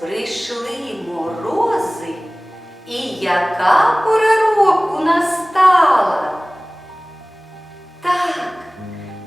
прийшли морози, і яка пора року настала? Так,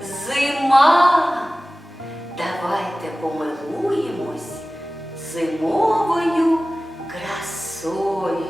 зима. Давайте помилуємось зимовою красою.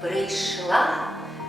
Прийшла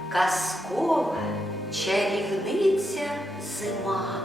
казкова чарівниця зима.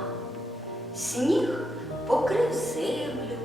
Сніг покрив землю,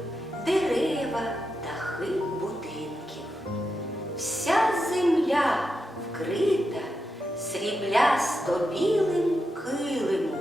дерева, дахи будинків. Вся земля вкрита сріблясто білим килимом.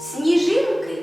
Сніжинки,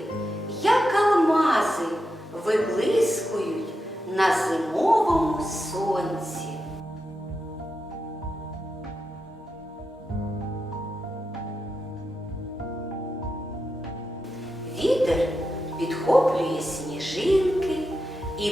як алмази, виблискують на зимовому сонці.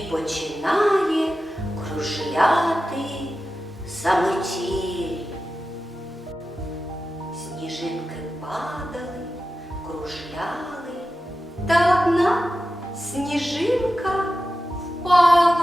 Починає кружляти заметіль. Сніжинки падали, кружляли, та одна сніжинка впала.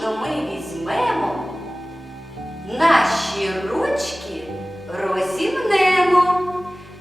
Дружно ми візьмемо, наші ручки розімнемо.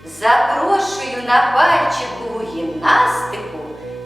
Запрошую на пальчикову гімнастику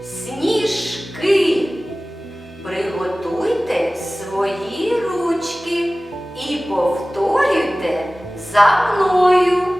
сніжки. Приготуйте свої ручки і повторюйте за мною.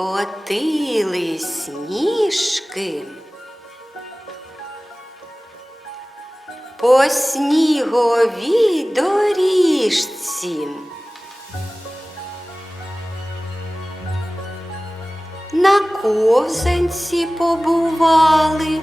Котили сніжки по сніговій доріжці. На ковзанці побували.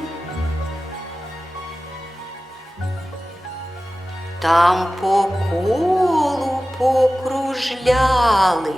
Там по колу покружляли.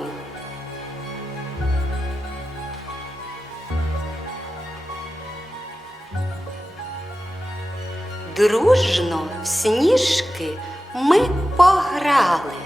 Дружно в сніжки ми пограли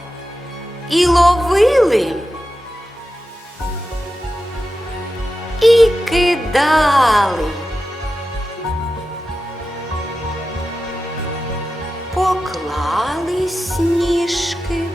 і ловили, і кидали. Поклали сніжки,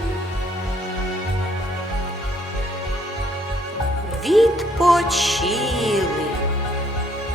відпочили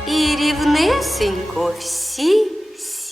і рівнесенько всі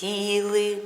сіли.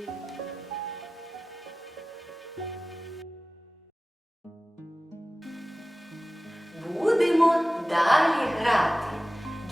Будемо далі грати.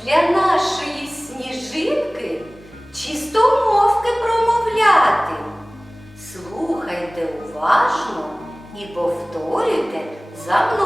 Для нашої сніжинки чистомовки промовляти. Слухайте уважно і повторюйте за мною.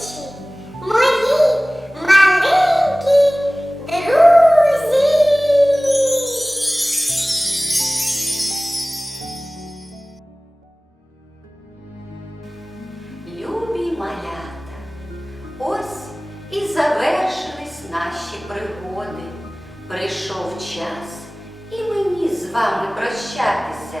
Прийшов час і мені з вами прощатися.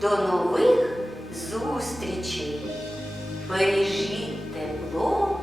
До нових зустрічей. Бережіть тепло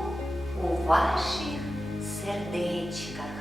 у ваших сердечках.